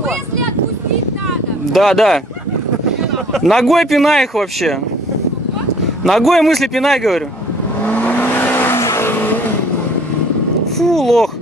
мысли отпустить надо. Да, да. Ногой пинай их вообще. Ногой мысли пинай, говорю. Фу, лох.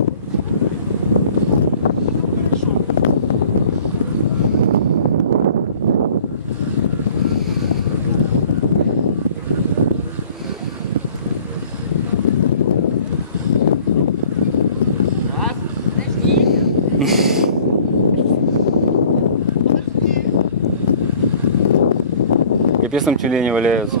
Капец там тюлени валяются.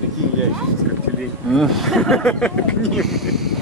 Какие я еще сейчас как тюлень. К ним.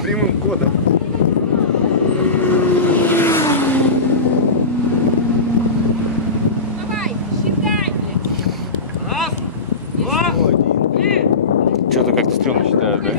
Прямым кодом. Давай, считай, блядь. Что-то как-то стрёмно считаю, да?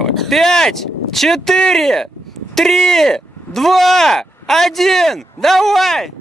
Давай. Пять, четыре, три, два, один. Давай!